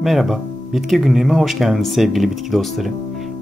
Merhaba, Bitki Günlüğü'me hoş geldiniz sevgili bitki dostları.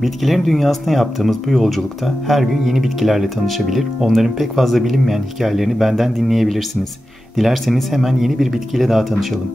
Bitkilerin dünyasına yaptığımız bu yolculukta her gün yeni bitkilerle tanışabilir, onların pek fazla bilinmeyen hikayelerini benden dinleyebilirsiniz. Dilerseniz hemen yeni bir bitkiyle daha tanışalım.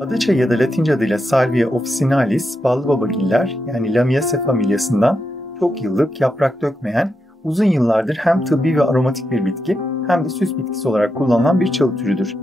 Adaça ya da Latince adıyla Salvia officinalis, ballı babagiller yani Lamiaceae familyasından çok yıllık yaprak dökmeyen, uzun yıllardır hem tıbbi ve aromatik bir bitki hem de süs bitkisi olarak kullanılan bir çalı türüdür.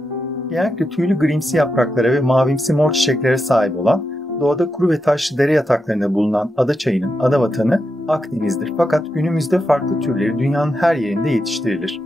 Genellikle tüylü grimsi yapraklara ve mavimsi mor çiçeklere sahip olan, doğada kuru ve taşlı dere yataklarında bulunan ada çayının ana vatanı Akdeniz'dir. Fakat günümüzde farklı türleri dünyanın her yerinde yetiştirilir.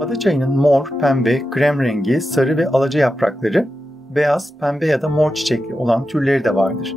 Ada çayının mor, pembe, krem rengi, sarı ve alaca yaprakları, beyaz, pembe ya da mor çiçekli olan türleri de vardır.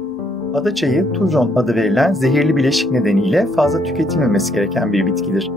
Ada çayı tujon adı verilen zehirli bileşik nedeniyle fazla tüketilmemesi gereken bir bitkidir.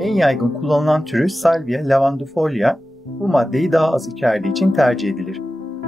En yaygın kullanılan türü Salvia lavandifolia bu maddeyi daha az içerdiği için tercih edilir.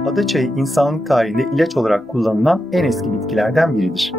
Ada çayı insanlık tarihinde ilaç olarak kullanılan en eski bitkilerden biridir.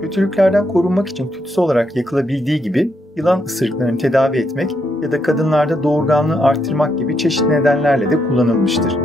Kötülüklerden korunmak için tütsü olarak yakılabildiği gibi yılan ısırıklarını tedavi etmek ya da kadınlarda doğurganlığı arttırmak gibi çeşitli nedenlerle de kullanılmıştır.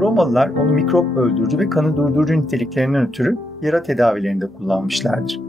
Romalılar onu mikrop öldürücü ve kanı durdurucu niteliklerinden ötürü yara tedavilerinde kullanmışlardır.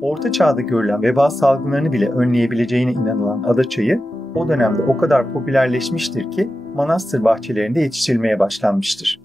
Orta çağda görülen veba salgınlarını bile önleyebileceğine inanılan ada çayı o dönemde o kadar popülerleşmiştir ki manastır bahçelerinde yetiştirilmeye başlanmıştır.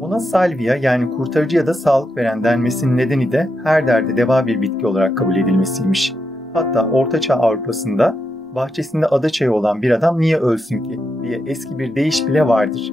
Ona salvia yani kurtarıcı ya da sağlık veren denmesinin nedeni de her derde deva bir bitki olarak kabul edilmesiymiş. Hatta Ortaçağ Avrupa'sında bahçesinde ada çayı olan bir adam niye ölsün ki diye eski bir deyiş bile vardır.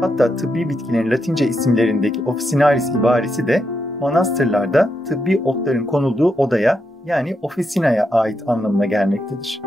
Hatta tıbbi bitkilerin latince isimlerindeki officinalis ibaresi de manastırlarda tıbbi otların konulduğu odaya yani officina'ya ait anlamına gelmektedir.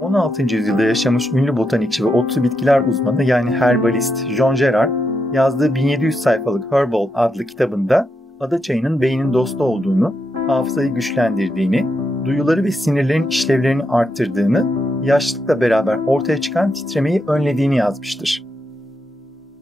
16. yüzyılda yaşamış ünlü botanikçi ve otlu bitkiler uzmanı yani herbalist John Gerard yazdığı 1700 sayfalık Herbal adlı kitabında ada çayının beynin dostu olduğunu, hafızayı güçlendirdiğini, duyuları ve sinirlerin işlevlerini arttırdığını, yaşlılıkla beraber ortaya çıkan titremeyi önlediğini yazmıştır.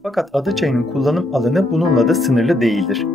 Fakat ada çayının kullanım alanı bununla da sınırlı değildir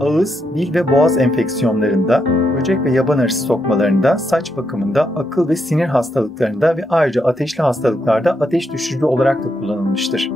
ağız, dil ve boğaz enfeksiyonlarında, böcek ve yaban arısı sokmalarında, saç bakımında, akıl ve sinir hastalıklarında ve ayrıca ateşli hastalıklarda ateş düşürücü olarak da kullanılmıştır.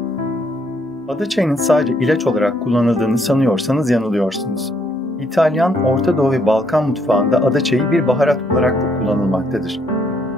Ada çayının sadece ilaç olarak kullanıldığını sanıyorsanız yanılıyorsunuz. İtalyan, Orta Doğu ve Balkan mutfağında ada çayı bir baharat olarak da kullanılmaktadır.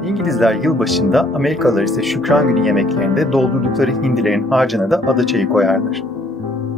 İngilizler yılbaşında, Amerikalılar ise şükran günü yemeklerinde doldurdukları hindilerin harcına da ada çayı koyarlar.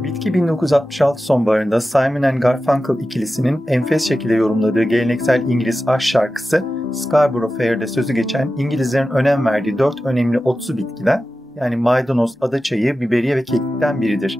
Bitki 1966 sonbaharında Simon Garfunkel ikilisinin enfes şekilde yorumladığı geleneksel İngiliz aşk şarkısı Scarborough Fair'de sözü geçen İngilizlerin önem verdiği dört önemli otsu bitkiden yani maydanoz, adaçayı, biberiye ve kekikten biridir.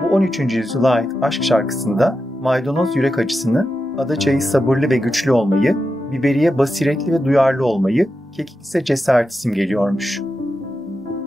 Bu 13. yüzyıla ait aşk şarkısında maydanoz yürek acısını, adaçayı sabırlı ve güçlü olmayı, biberiye basiretli ve duyarlı olmayı, kekik ise cesaret simgeliyormuş.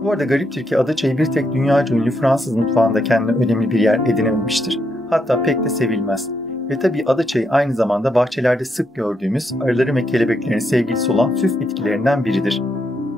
Bu arada gariptir ki adaçayı bir tek dünyaca ünlü Fransız mutfağında kendine önemli bir yer edinememiştir. Hatta pek de sevilmez. Ve tabi adaçayı aynı zamanda bahçelerde sık gördüğümüz arıların ve kelebeklerin sevgilisi olan süs bitkilerinden biridir.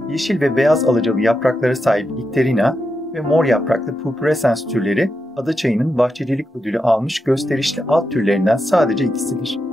Yeşil ve beyaz alacalı yapraklara sahip ikterina ve mor yapraklı purpurescens türleri adaçayının bahçecilik ödülü almış gösterişli alt türlerinden sadece ikisidir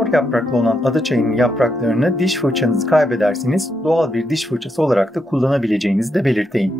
mor yapraklı olan ada çayının yapraklarını diş fırçanızı kaybederseniz doğal bir diş fırçası olarak da kullanabileceğinizi de belirteyim.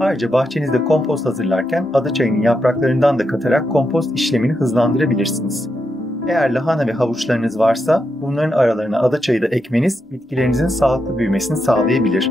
Ayrıca bahçenizde kompost hazırlarken ada çayının yapraklarından da katarak kompost işlemini hızlandırabilirsiniz. Eğer lahana ve havuçlarınız varsa bunların aralarına ada çayı da ekmeniz bitkilerinizin sağlıklı büyümesini sağlayabilir.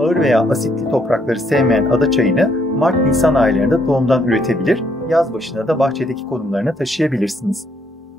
Ağır veya asitli toprakları sevmeyen ada çayını Mart-Nisan aylarında tohumdan üretebilir, yaz başında da bahçedeki konumlarına taşıyabilirsiniz.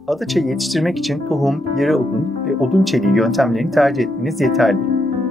Adaçayı yetiştirmek için tohum, yarı odun ve odun çeliği yöntemlerini tercih etmeniz yeterli.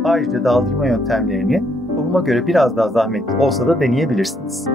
Ayrıca daldırma yöntemlerini tohuma göre biraz daha zahmetli olsa da deneyebilirsiniz.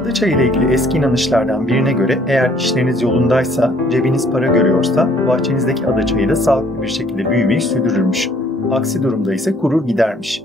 Adaçayı ile ilgili eski inanışlardan birine göre eğer işleriniz yolundaysa, cebiniz para görüyorsa bahçenizdeki adaçayı da sağlıklı bir şekilde büyümeyi sürdürürmüş. Aksi durumda ise kurur gidermiş.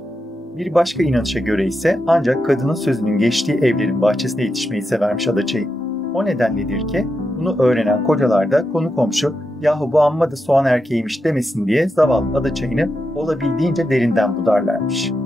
Bir başka inanışa göre ise ancak kadının sözünün geçtiği evlerin bahçesinde yetişmeyi severmiş adaçayı. O nedenledir ki bunu öğrenen kocalar da konu komşu yahu bu amma da soğan erkeğiymiş demesin diye zavallı ada çayını olabildiğince derinden budarlarmış.''